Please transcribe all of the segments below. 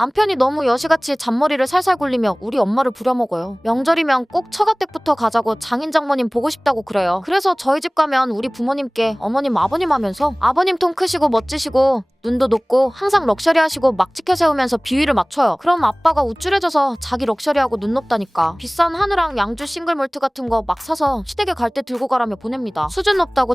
남편이 너무 여시같이 잔머리를 살살 굴리며 우리 엄마를 부려먹어요. 명절이면 꼭 처가댁부터 가자고 장인 장모님 보고 싶다고 그래요. 그래서 저희 집 가면 우리 부모님께 어머님 아버님 하면서 아버님 통 크시고 멋지시고 눈도 높고 항상 럭셔리하시고 막 지켜 세우면서 비위를 맞춰요. 그럼 아빠가 우쭐해져서 자기 럭셔리하고 눈 높다니까 비싼 한우랑 양주 싱글몰트 같은 거 막 사서 시댁에 갈 때 들고 가라며 보냅니다. 수준 높다고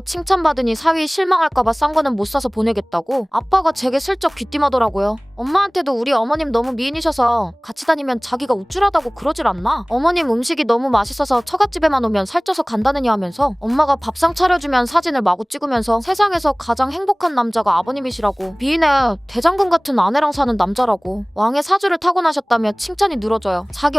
칭찬받으니 사위 실망할까봐 싼 거는 못 사서 보내겠다고 아빠가 제게 슬쩍 귀띔하더라고요. 엄마한테도 우리 어머님 너무 미인이셔서 같이 다니면 자기가 우쭐하다고 그러질 않나? 어머님 음식이 너무 맛있어서 처갓집에만 오면 살쪄서 간다느냐 하면서 엄마가 밥상 차려주면 사진을 마구 찍으면서 세상에서 가장 행복한 남자가 아버님이시라고 미인의 대장금 같은 아내랑 사는 남자라고 왕의 사주를 타고나셨다며 칭찬이 늘어져요. 자기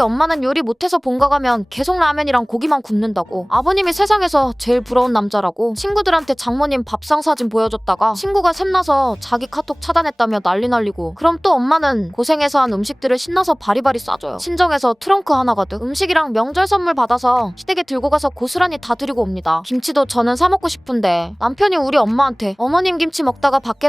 엄마는 요리 못해서 본가 가면 계속 라면이랑 고기만 굽는다고 아버님이 세상에서 제일 부러운 남자라고 친구들한테 장모님 밥상 사진 보여줬다가 친구가 샘나서 자기 카톡 차단했다며 난리 날리고 그럼 또 엄마는 고생해서 한 음식들을 신나서 바리바리 싸줘요. 친정에서 트렁크 하나 가득 음식이랑 명절 선물 받아서 시댁에 들고 가서 고스란히 다 드리고 옵니다. 김치도 저는 사 먹고 싶은데 남편이 우리 엄마한테 어머님 김치 먹다가 밖에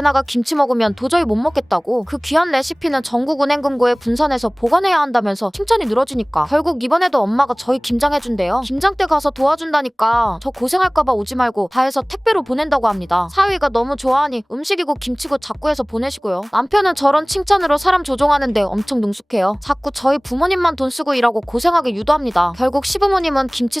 나가 김치 먹으면 도저히 못 먹겠다고 그 귀한 레시피는 전국 은행금고에 분산해서 보관해야 한다면서 칭찬이 늘어지니까 결국 이번에도 엄마가 저희 김장해준대요. 김장 때 가서 도와준다니까 저 고생할까봐 오지 말고 다 해서 택배로 보낸다고 합니다. 사위가 너무 좋아하니 음식이고 김치고 자꾸 해서 보내시고요. 남편은 저런 칭찬으로 사람 조종하는데 엄청 능숙해요. 자꾸 저희 부모님만 돈 쓰고 일하고 고생하게 유도합니다. 결국 시부모님은 김치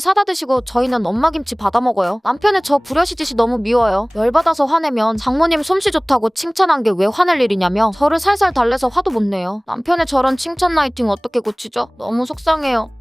사다 드시고 저희는 엄마 김치 받아 먹어요. 남편의 저 부려시짓이 너무 미워요. 열받아서 화내면 장모님 솜씨 좋다고 칭찬 한게왜 화낼 일이냐며 저를 살살 달래서 화도 못 내요. 남편의 저런 칭찬 라이팅 어떻게 고치죠? 너무 속상해요.